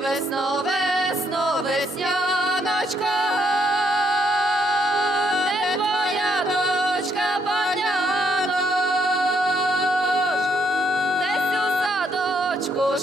весно, весно, весняночка.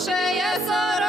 Ще є дочка,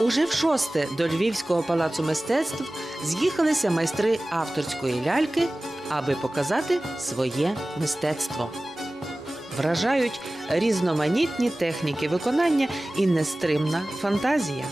Уже в шосте до Львівського палацу мистецтв з'їхалися майстри авторської ляльки, аби показати своє мистецтво. Вражають різноманітні техніки виконання і нестримна фантазія.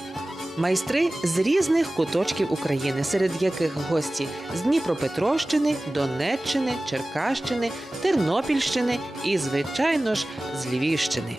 Майстри з різних куточків України, серед яких гості з Дніпропетровщини, Донеччини, Черкащини, Тернопільщини і, звичайно ж, з Львівщини.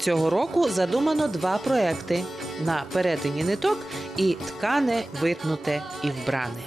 Цього року задумано два проекти на перетині ниток і ткане, витнуте і вбране.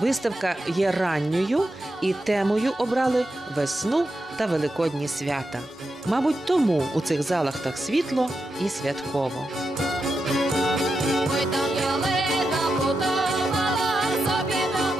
Виставка є ранньою і темою обрали весну та великодні свята. Мабуть, тому у цих залах так світло і святково.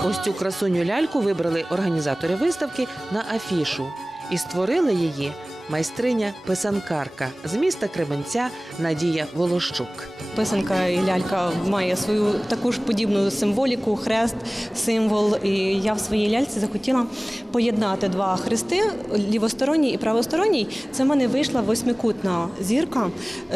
Ось цю красуню ляльку вибрали організатори виставки на афішу і створили її майстриня писанкарка з міста Кременця Надія Волощук. Писанка і лялька має свою таку ж подібну символіку, хрест, символ. І я в своїй ляльці захотіла поєднати два хрести лівосторонній і правосторонній. Це в мене вийшла восьмикутна зірка,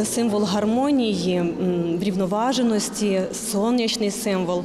символ гармонії, м, врівноваженості, сонячний символ.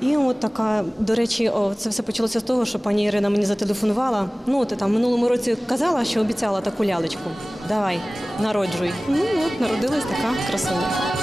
І от така, до речі, це все почалося з того, що пані Ірина мені зателефонувала. Ну, ти там минулому році казала, що обіцяла таку лялечку. Давай, народжуй. Ну от народилась така красуня.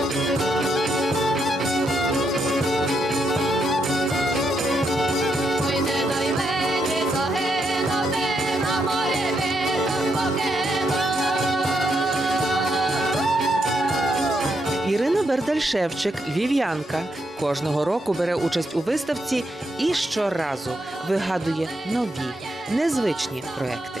Бердаль-Шевчик, львів'янка, кожного року бере участь у виставці і щоразу вигадує нові, незвичні проекти.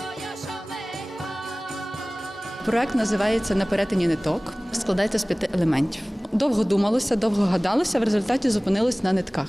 Проект називається На перетині ниток. Складається з п'яти елементів. Довго думалося, довго гадалося, в результаті зупинилось на нитках.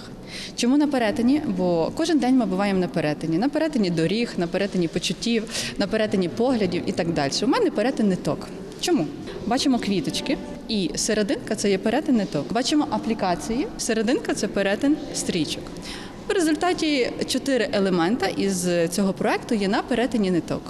Чому на перетині? Бо кожен день ми буваємо на перетині. На перетині доріг, на перетині почуттів, на перетині поглядів і так далі. У мене перетин ниток. Чому? Бачимо квіточки, і серединка це є перетин ниток. Бачимо аплікації, серединка це перетин стрічок. В результаті чотири елемента із цього проекту є на перетині ниток.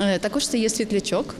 Е, Також це є світлячок.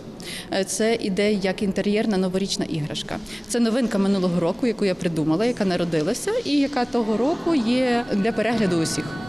Е, Це іде як інтер'єрна новорічна іграшка. Це новинка минулого року, яку я придумала, яка народилася, і яка того року є для перегляду усіх.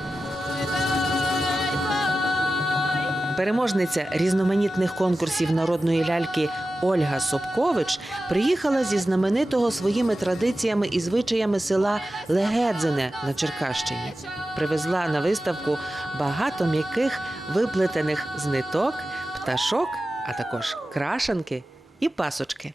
Переможниця різноманітних конкурсів народної ляльки Ольга Собкович приїхала зі знаменитого своїми традиціями і звичаями села Легедзине на Черкащині. Привезла на виставку багато м'яких виплетених з ниток, пташок, а також крашанки і пасочки.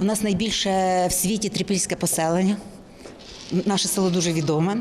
У нас найбільше в світі трипільське поселення. Наше село дуже відоме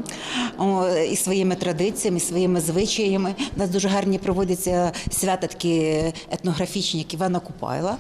і своїми традиціями, і своїми звичаями. У нас дуже гарні проводяться свята такі етнографічні, як Івана Купайла.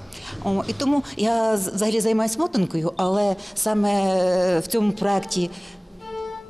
І тому я взагалі займаюся мотанкою, але саме в цьому проєкті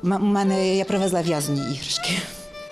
мене я привезла в'язані іграшки.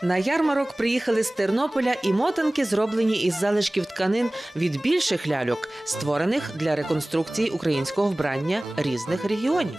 На ярмарок приїхали з Тернополя і мотанки, зроблені із залишків тканин від більших ляльок, створених для реконструкції українського вбрання різних регіонів.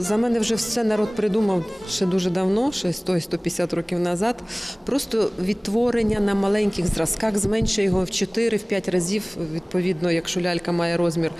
За мене вже все народ придумав ще дуже давно, ще 100-150 років назад. Просто відтворення на маленьких зразках зменшує його в 4-5 разів. Відповідно, якщо лялька має розмір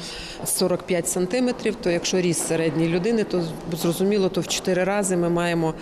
45 сантиметрів, то якщо ріст середньої людини, то зрозуміло, то в 4 рази ми маємо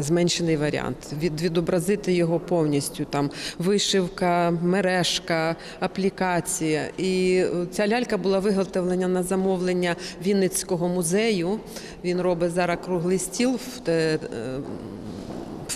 зменшений варіант. Від, відобразити його повністю. Там вишивка, мережка, аплікація. І е, ця лялька була виготовлена на замовлення Вінницького музею. Він робить зараз круглий стіл в, е,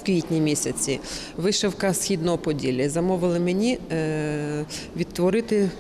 квітні місяці вишивка східного Поділля. Замовили мені е, відтворити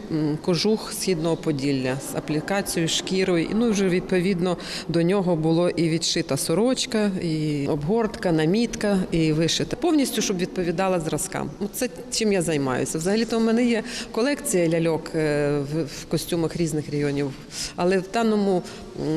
кожух східного Поділля з аплікацією, шкірою. Ну вже відповідно до нього було і відшита сорочка, і обгортка, намітка, і вишита. Повністю, щоб відповідала зразкам. Ну, Це чим я займаюся. Взагалі-то в мене є колекція ляльок е, в, костюмах різних районів. Але в даному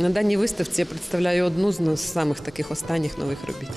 на даній виставці я представляю одну з самих таких останніх нових робіт.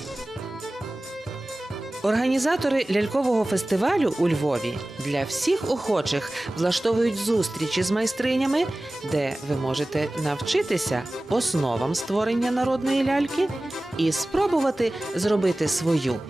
Організатори лялькового фестивалю у Львові для всіх охочих влаштовують зустрічі з майстринями, де ви можете навчитися основам створення народної ляльки і спробувати зробити свою.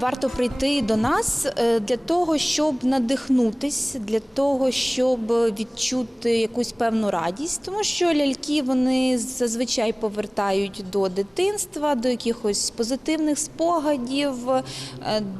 Варто прийти до нас е, для того, щоб надихнутись, для того, щоб відчути якусь певну радість, тому що ляльки вони зазвичай повертають до дитинства, до якихось позитивних спогадів, е,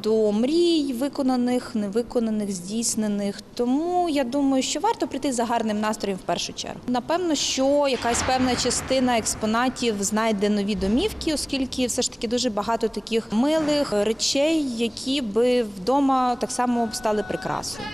до мрій, виконаних, невиконаних, здійснених. Тому я думаю, що варто прийти за гарним настроєм в першу чергу. Напевно, що якась певна частина експонатів знайде нові домівки, оскільки все ж таки дуже багато таких милих речей, які би вдома так само стали прикрасою.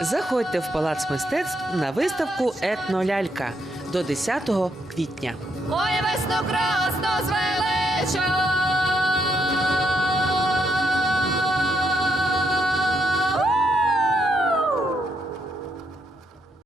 Заходьте в палац мистецтв на виставку Етнолялька до 10 квітня. Ой, весно красно звелича,